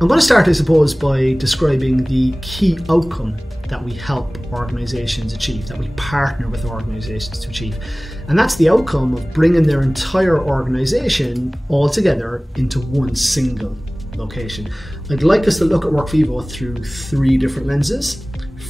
I'm going to start, I suppose, by describing the key outcome that we help organizations achieve, that we partner with organizations to achieve. And that's the outcome of bringing their entire organization all together into one single location. I'd like us to look at WorkVivo through three different lenses.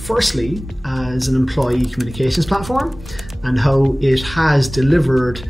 Firstly, as an employee communications platform and how it has delivered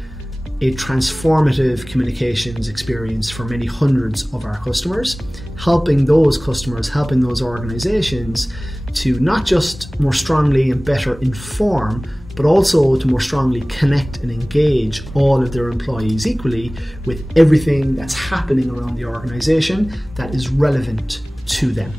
a transformative communications experience for many hundreds of our customers, helping those customers, helping those organizations to not just more strongly and better inform, but also to more strongly connect and engage all of their employees equally with everything that's happening around the organization that is relevant to them.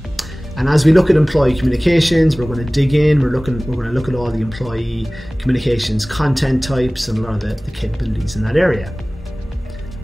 And as we look at employee communications, we're going to dig in. We're looking. We're going to look at all the employee communications content types and a lot of the, the capabilities in that area.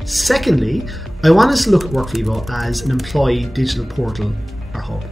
Secondly, I want us to look at WorkVivo as an employee digital portal or hub,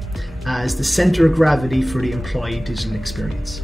as the center of gravity for the employee digital experience.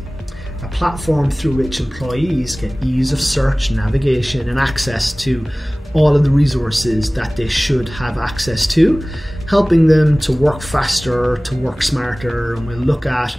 A platform through which employees get ease of search, navigation, and access to all of the resources that they should have access to, helping them to work faster, to work smarter, and we'll look at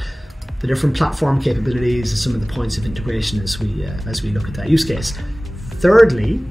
the different platform capabilities and some of the points of integration as we uh, as we look at that use case. Thirdly,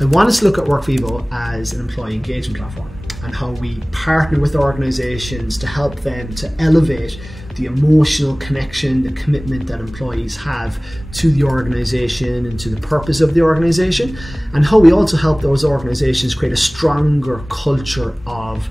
I want us to look at WorkVivo as an employee engagement platform and how we partner with organizations to help them to elevate the emotional connection, the commitment that employees have to the organization and to the purpose of the organization, and how we also help those organizations create a stronger culture of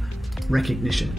recognition.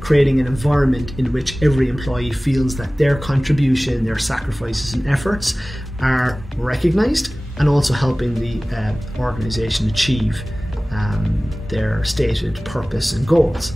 Creating an environment in which every employee feels that their contribution, their sacrifices, and efforts are recognized, and also helping the uh, organization achieve um, their stated purpose and goals.